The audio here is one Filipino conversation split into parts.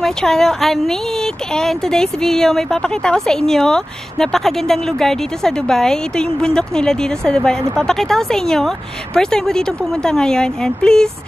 my channel. I'm Nick and today's video may papakita ko sa inyo napakagandang lugar dito sa Dubai. Ito yung bundok nila dito sa Dubai. Ano papakita ko sa inyo? First time ko dito pumunta ngayon and please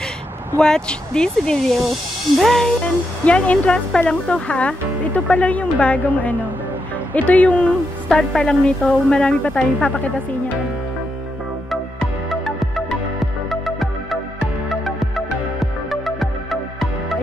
watch this video. Bye! Yan, entrance pa lang to ha. Ito pa lang yung bagong ano. Ito yung start pa lang nito. Marami pa tayong papakita sa inyo.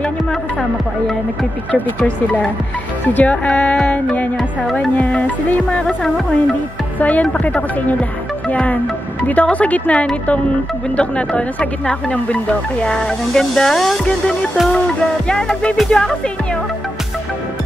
Ayan yung mga kasama ko. Ayan, nagpipicture-picture sila. Si Joanne, yan yung asawa niya. Sila yung mga kasama ko hindi. So, ayan, pakita ko sa inyo lahat. Yan. Dito ako sa gitna nitong bundok na to. Nasa gitna ako ng bundok. Yan. Ang ganda. Ang ganda nito. Grabe. Yan, nagbibideo ako sa inyo.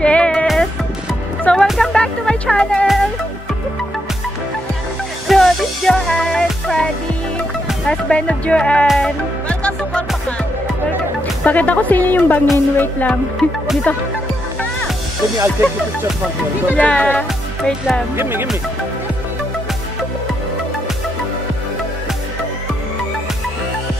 Yes. So, welcome back to my channel. so, this is Joanne, Freddy, husband of Joanne. Pakita ko sa inyo yung bangin. Wait lang. Dito. Give me, I'll take the picture from here. Yeah. Wait lang. Give me, give me.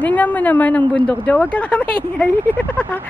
Tingnan mo naman ang bundok, Jo. Huwag ka nga maingay.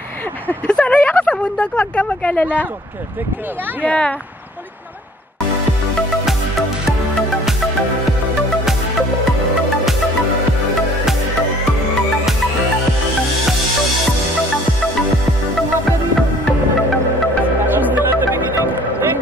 Sanay ako sa bundok. Huwag ka mag-alala. Okay, take care. Yeah.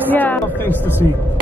Yeah. Of things to see.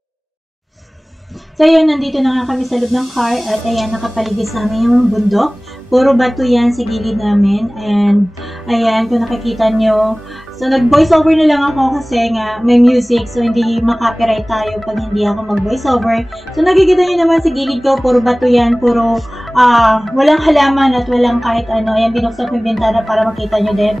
So yun, nandito na nga kami sa loob ng car at ayan, nakapaligid sa amin yung bundok. Puro bato yan sa gilid namin and ayan, kung nakikita nyo. So nag-voice over na lang ako kasi nga may music so hindi makapiright tayo pag hindi ako mag-voice over. So nakikita nyo naman sa gilid ko, puro bato yan, puro ah walang halaman at walang kahit ano. Ayan, binuksan ko yung bintana para makita nyo din.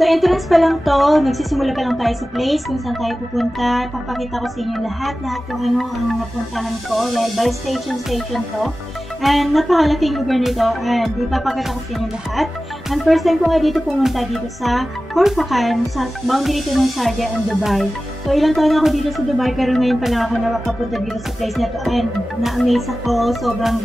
So, entrance pa lang to. Nagsisimula pa lang tayo sa place kung saan tayo pupunta. Papakita ko sa inyo lahat, lahat kung ano ang napuntahan ko. Dahil by station, station to. And napakalaking lugar nito and ipapakita ko sa inyo lahat. And first time ko nga dito pumunta dito sa Corpacan, sa boundary to ng Sharjah and Dubai. So, ilang taon na ako dito sa Dubai pero ngayon pa lang ako nakapunta dito sa place na to and na-amaze ako, sobrang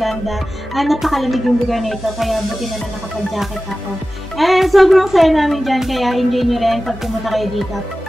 ganda. And napakalamig yung lugar na ito kaya buti naman nakapag-jacket ako. And sobrang saya namin dyan, kaya enjoy nyo rin pag pumunta kayo dito.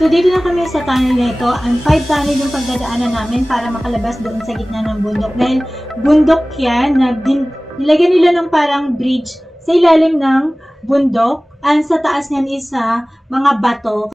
So, dito na kami sa tunnel na ito. Ang 5 tunnel yung pagdadaanan namin para makalabas doon sa gitna ng bundok. Dahil bundok yan, na din, nilagyan nila ng parang bridge sa ilalim ng bundok. And sa taas niyan is ah, mga bato.